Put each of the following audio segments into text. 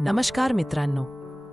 नमस्कार मित्रांनो.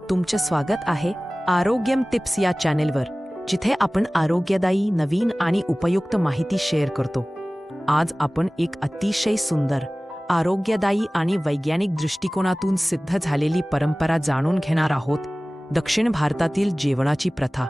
तुमचे स्वागत आहे आरोग्यम टिप्स या चॅनेलवर जिथे आपण आरोग्यदायी नवीन आणि उपयुक्त माहिती शेअर करतो. आज आपण एक अतिशय सुंदर आरोग्यदायी आणि वैज्ञानिक दृष्टिकोनातून सिद्ध झालेली परंपरा जाणून घेणार आहोत दक्षिण भारतातील जेवणाची प्रथा.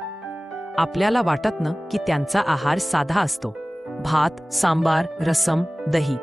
आपल्याला वाटत ना की त्यांचा आहार साधा असतो. भात सांबार रसम दही.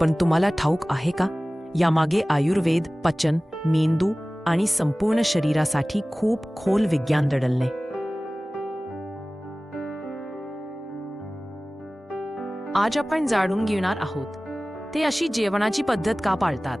पण तुम्हाला ठाऊक आहे का? यामागे आयुर्वेद पचन मेंदू आणि संपूर्ण शरीरासाठी खूप खोल विज्ञान दडलणे आज आपण जाणून घेणार आहोत ते अशी जेवणाची पद्धत का पाळतात?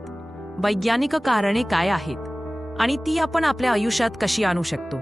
वैज्ञानिक कारणे काय आहेत? आणि ती आपण आपल्या आयुष्यात कशी आणू शकतो?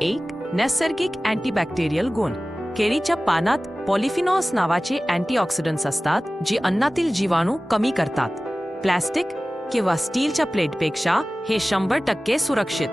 एक नैसर्गिक अँटीबॅक्टेरियल गुण. केळीच्या पानात पॉलिफिनॉस नावाचे अँटीऑक्सिडंट्स असतात जे अन्नातील जीवाणू कमी करतात. प्लॅस्टिक किंवा स्टीलच्या प्लेटपेक्षा हे शंभर टक्के सुरक्षित.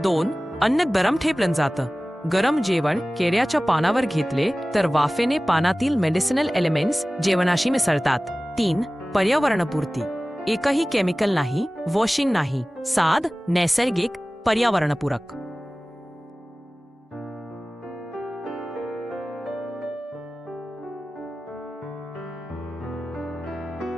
दोन अन्न गरम ठेपलं जातं. गरम जेवण केळ्याच्या पानावर घेतले तर वाफेने पानातील मेडिसिनल एलिमेंट्स जेवणाशी मिसळतात. तीन पर्यावरणपूर्ती. एकही केमिकल नाही वॉशिंग नाही. साध नैसर्गिक पर्यावरणपूरक.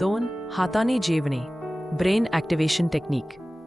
दोन हाताने जेवणे. Brain activation technique.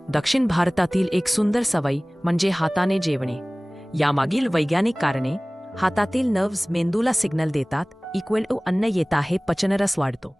दक्षिण भारतातील एक सुंदर सवय म्हणजे हाताने जेवणे. यामागील वैज्ञानिक कारणे हातातील नर्व्स मेंदूला सिग्नल देतात इक्वल टू अन्न येत आहे पचनरस वाढतो.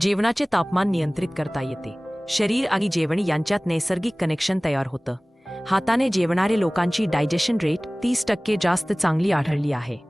जेवणाचे तापमान नियंत्रित करता येते. शरीर आणि जेवण यांच्यात नैसर्गिक कनेक्शन तयार होतं. हाताने जेवणारे लोकांची डायजेशन रेट तीस टक्के जास्त चांगली आढळली आहे.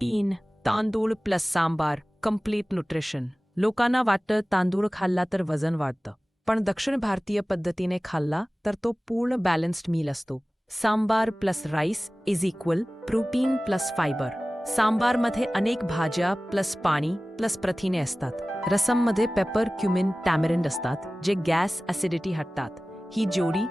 तीन तांदूळ प्लस सांबार कंप्लीट न्यूट्रिशन. लोकांना वाटतं तांदूळ खाल्ला तर वजन वाढतं पण दक्षिण भारतीय पद्धतीने खाल्ला तर तो पूर्ण बॅलन्स्ड मील असतो. Sambar plus rice is equal protein plus fibre. सांबारमध्ये अनेक भाज्या प्लस पाणी प्लस प्रथिने असतात. रसममध्ये पेपर क्युमिन टॅमेरिंड असतात जे गॅस ॲसिडिटी हटतात. ही जोडी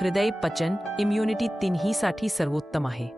हृदय पचन इम्युनिटी तिन्हीसाठी सर्वोत्तम आहे.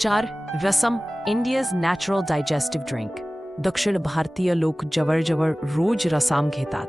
चार rasam India's natural digestive drink दक्षिण भारतीय लोक जवळजवळ रोज रसाम घेतात.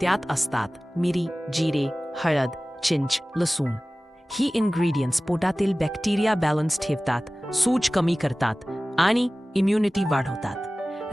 त्यात असतात मिरी जिरे हळद चिंच लसूण. ही इन्ग्रेडियंट्स पोटातील बॅक्टेरिया बॅलन्स ठेवतात सूज कमी करतात आणि इम्युनिटी वाढवतात.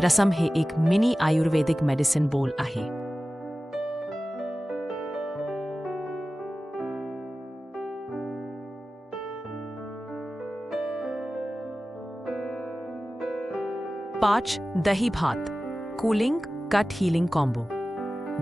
रसम हे एक मिनी आयुर्वेदिक मेडिसिन बोल आहे. पाच दही भात कूलिंग कट हीलिंग कॉम्बो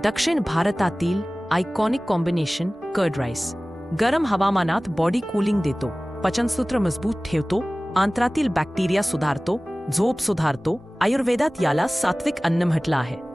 दक्षिण भारतातील आयकॉनिक कॉम्बिनेशन कर्ड राइस गरम हवामानात बॉडी कूलिंग देतो. पचनसूत्र मज़बूत ठेवतो. आंतरातील बॅक्टेरिया सुधारतो. झोप सुधारतो. आयुर्वेदात याला सात्विक अन्न म्हटलं आहे.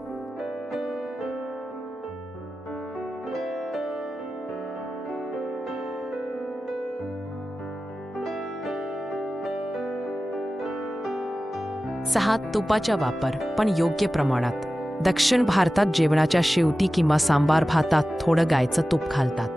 सहा तुपाचा वापर पण योग्य प्रमाणात. दक्षिण भारतात जेवणाच्या शेवटी किंवा सांबार भातात थोडं गायचं तूप घालतात.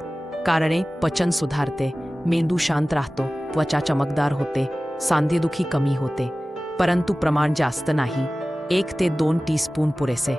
कारणे पचन सुधारते मेंदू शांत राहतो त्वचा चमकदार होते सांधेदुखी कमी होते. परंतु प्रमाण जास्त नाही. एक ते दोन टीस्पून पुरेसे.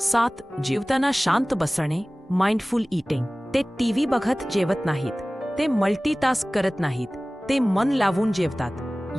सात जेवताना शांत बसणे माइंडफुल इटिंग ते टीव्ही बघत जेवत नाहीत. ते मल्टीटास्क करत नाहीत. ते मन लावून जेवतात.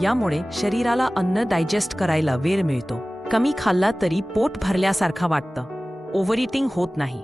यामुळे शरीराला अन्न डायजेस्ट करायला वेळ मिळतो. कमी खाल्ला तरी पोट भरल्यासारखा वाटतं. ओव्हर इटिंग होत नाही.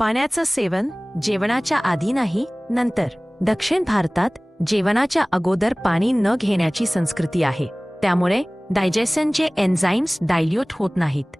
पाण्याचं सेवन जेवणाच्या आधी नाही नंतर. दक्षिण भारतात जेवणाच्या अगोदर पाणी न घेण्याची संस्कृती आहे. त्यामुळे डायजेशनचे एन्झाईम्स डायल्यूट होत नाहीत.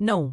नऊ.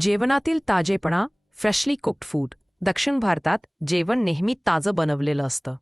जेवणातील ताजेपणा फ्रेशली कुक्ड फूड दक्षिण भारतात जेवण नेहमी ताजं बनवलेलं असतं.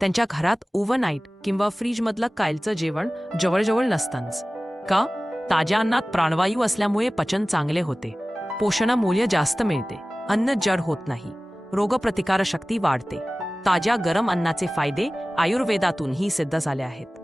त्यांच्या घरात ओव्हरनाईट किंवा फ्रीजमधलं कायलचं जेवण जवळजवळ नसतंच. का? ताज्या अन्नात प्राणवायू असल्यामुळे पचन चांगले होते. पोषणमूल्य जास्त मिळते. अन्न जड होत नाही. रोगप्रतिकारशक्ती वाढते. ताज्या गरम अन्नाचे फायदे आयुर्वेदातूनही सिद्ध झाले आहेत.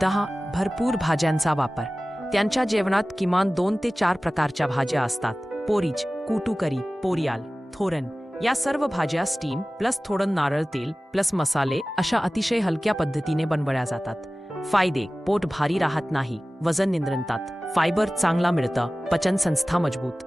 दहा भरपूर भाज्यांचा वापर. त्यांच्या जेवणात किमान दोन ते चार प्रकारच्या भाज्या असतात. पोरीज कुटुकरी पोरियाल थोरन. या सर्व भाज्या स्टीम प्लस थोडं नारळ तेल प्लस मसाले अशा अतिशय हलक्या पद्धतीने बनवल्या जातात. फायदे पोट भारी राहत नाही वजन नियंत्रणतात फायबर चांगला मिळतं पचनसंस्था मजबूत.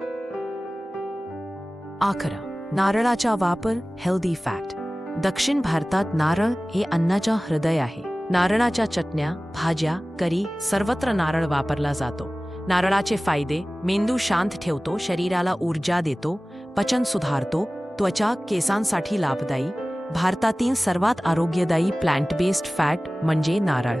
आखरा नारळाचा वापर हेल्दी फॅट दक्षिण भारतात नारळ हे अन्नाचा हृदय आहे. नारळाच्या चटण्या भाज्या करी सर्वत्र नारळ वापरला जातो. नारळाचे फायदे मेंदू शांत ठेवतो शरीराला ऊर्जा देतो पचन सुधारतो त्वचा केसांसाठी लाभदायी. भारतातील सर्वात आरोग्यदायी प्लांट बेस्ड फॅट म्हणजे नारळ.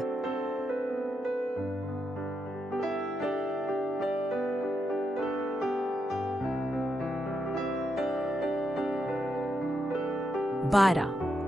बारा.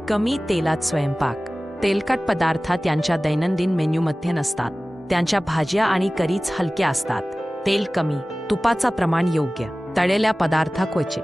कमी तेलात स्वयंपाक. तेलकट पदार्थ त्यांच्या दैनंदिन मेन्यूमध्ये नसतात. त्यांच्या भाज्या आणि करीच हलक्या असतात. तेल कमी तुपाचा प्रमाण योग्य तळलेल्या पदार्थ क्वचित.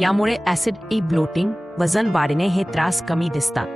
यामुळे ऍसिड ई ब्लोटिंग वजन वाढणे हे त्रास कमी दिसतात.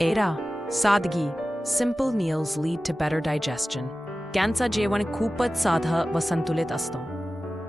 एरा सादगी simple meals lead to better digestion. त्यांचं जेवण खूपच साधं व संतुलित असतो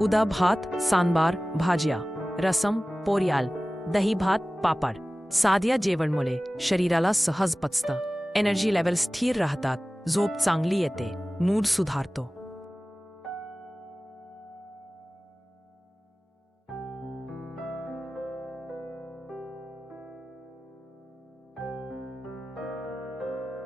उदा भात सांबार भाज्या रसम पोरियाल दही भात पापड साध्या जेवणमुळे शरीराला सहज पचतं एनर्जी लेवल स्थिर राहतात झोप चांगली येते मूड सुधारतो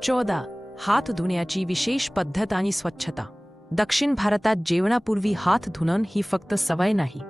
चौदा हात धुण्याची विशेष पद्धत आणि स्वच्छता. दक्षिण भारतात जेवणापूर्वी हात धुणं ही फक्त सवय नाही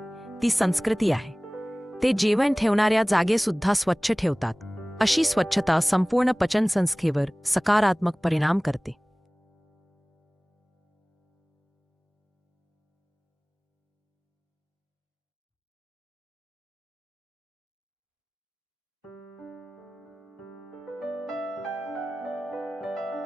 ती संस्कृती आहे. ते जेवण ठेवणाऱ्या जागेसुद्धा स्वच्छ ठेवतात. अशी स्वच्छता संपूर्ण पचनसंस्थेवर सकारात्मक परिणाम करते.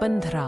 पंधरा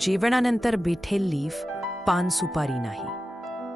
जेवणानंतर बेठेल लीफ पान सुपारी नाही.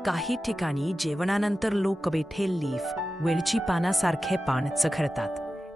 काही ठिकाणी जेवणानंतर लोक बेठेल लीफ वेलची पानासारखे पान चखरतात.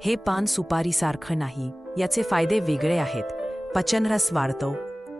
हे पान सुपारीसारखं नाही याचे फायदे वेगळे आहेत. पचनरस वाढतो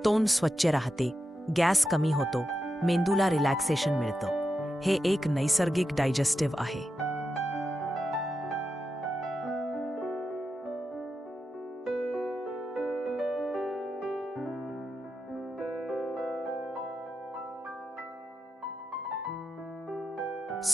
तोंड स्वच्छ राहते गॅस कमी होतो मेंदूला रिलॅक्सेशन मिळतं. हे एक नैसर्गिक डायजेस्टिव्ह आहे.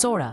सोळा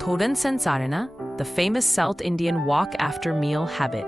थोडनसन चारणा the famous South Indian walk after meal habit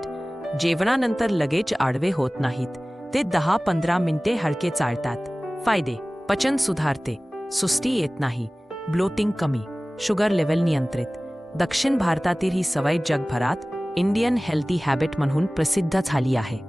जेवणानंतर लगेच आडवे होत नाहीत. ते दहा पंधरा मिनिटे हलके चालतात. फायदे. पचन सुधारते. सुस्ती येत नाही. ब्लोटिंग कमी. शुगर लेवल नियंत्रित. दक्षिण भारतातील ही सवय जगभरात इंडियन हेल्थी हॅबिट म्हणून प्रसिद्ध झाली आहे.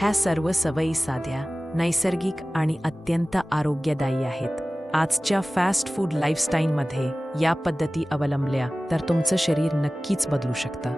ह्या सर्व सवयी साध्या नैसर्गिक आणि अत्यंत आरोग्यदायी आहेत. आजच्या फास्ट फूड लाईफस्टाईलमध्ये या पद्धती अवलंबल्या तर तुमचं शरीर नक्कीच बदलू शकतं.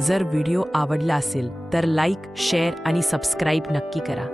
जर व्हिडिओ आवडला असेल तर लाईक शेअर आणि सबस्क्राईब नक्की करा.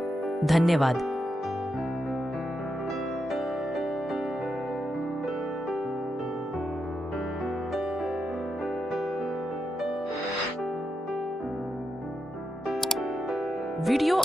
धन्यवाद.